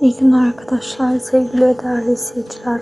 İyi günler arkadaşlar, sevgili ve değerli izleyiciler.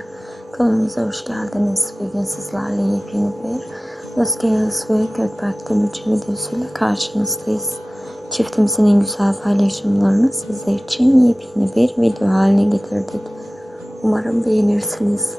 Kanalımıza hoş geldiniz. Bugün sizlerle yepyeni bir Los Geos ve Gökberk Demirci videosuyla karşınızdayız. Çiftimizin en güzel paylaşımlarını sizler için yepyeni bir video haline getirdik. Umarım beğenirsiniz.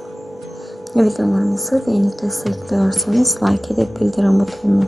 Videolarımızı beğenip destekliyorsanız like edip bildirim butonuna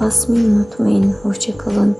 basmayı unutmayın. Hoşçakalın.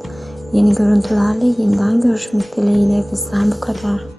Yeni görüntülerle yeniden görüşmek dileğiyle bizden bu kadar.